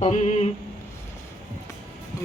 పాపం.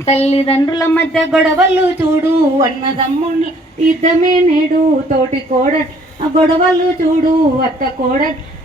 తల్లిదండ్రుల మధ్య గొడవలు చూడు అన్నదమ్ముళ్ళ యుద్ధమే నేడు తోటి కోడ ఆ గొడవలు చూడు అత్త కోడ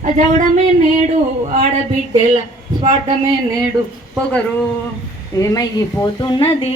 ఆ జవడమే నేడు ఆడబిడ్డల స్వార్థమే నేడు పొగరు. ఏమైపోతున్నది?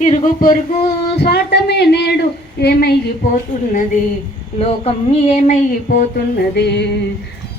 ఇరుగు పొరుగు స్వార్థమే నేడు ఏమైపోతున్నది? లోకం ఏమైపోతున్నది?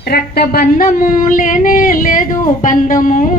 రక్త బంధము లేనే లేదు బంధము.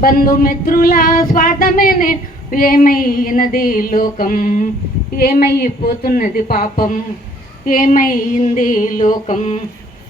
బంధుమిత్రుల స్వార్థమేనే. ఏమైనది లోకం? ఏమైపోతున్నది పాపం? ఏమైంది లోకం?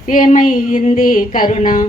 ఏమైంది కరుణ?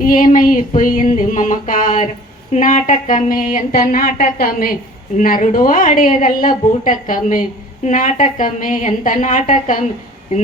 ఏమైపోయింది మమకార్? నాటకమే ఎంత నాటకమే? నరుడు ఆడేదల్లా బూటకమే. నాటకమే ఎంత నాటకమే?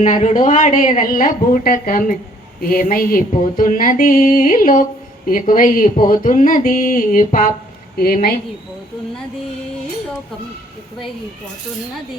నరుడు ఆడేదల్లా బూటకమే. ఏమైపోతున్నది లోకం? ఎక్కువైపోతున్నది పాప. ఏమైపోతున్నది లోకం ఎక్కువైపోతున్నది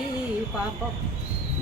పాపం.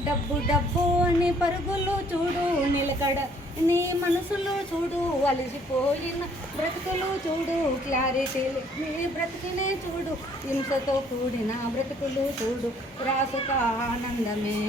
డబ్బు డబ్బు అని పరుగులు చూడు నిలకడ నీ మనసులో చూడు అలసిపోయిన బ్రతుకులు చూడు క్లారిటీ నీ బ్రతికినే చూడు హింసతో కూడిన బ్రతుకులు చూడు రాసుక ఆనందమే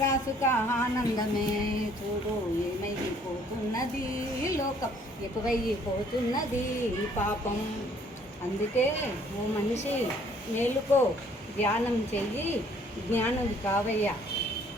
రాసుక ఆనందమే చూడు ఏమైపోతున్నది లోకం ఎక్కువైపోతున్నది పాపం. అందుకే ఓ మనిషి మేలుకో ధ్యానం చెయ్యి జ్ఞానం కావయ్యా.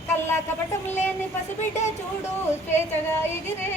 కల్లా కపటం లేని పసిబిడ్డ చూడు స్వేచ్ఛగా ఎగిరే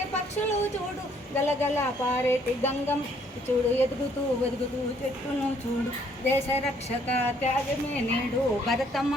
చూడు గలగల పారేటి గంగం. చూడు ఎదుగుతూ వెదుగుతూ చెట్టును చూడు. దేశ రక్షక త్యాగమే నేడు భరతమ్మ.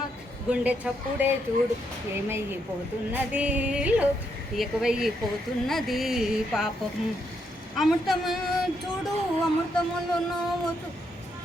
గుండె చప్పుడే చూడు ఏమైపోతున్నది? లో ఎక్కువైపోతున్నది పాపం. అమృతము చూడు అమృతములను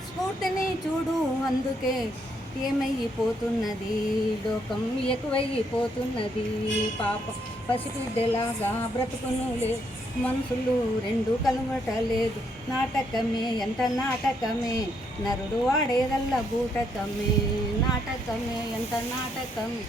స్ఫూర్తిని చూడు అందుకే ఏమైపోతున్నది లోకం ఎక్కువైపోతున్నది. పాప పసిబిడ్డలాగా బ్రతుకును లే మనుషులు రెండు కలవటలేదు నాటకమే ఎంత నాటకమే? నరుడు ఆడేదల్లా బూటకమే. నాటకమే ఎంత నాటకమే?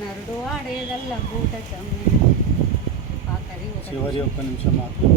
నరుడు ఆడేదల్లా బూటకమే. ఆఖరి చివరి ఒక్క నిమిషం మాత్రమే.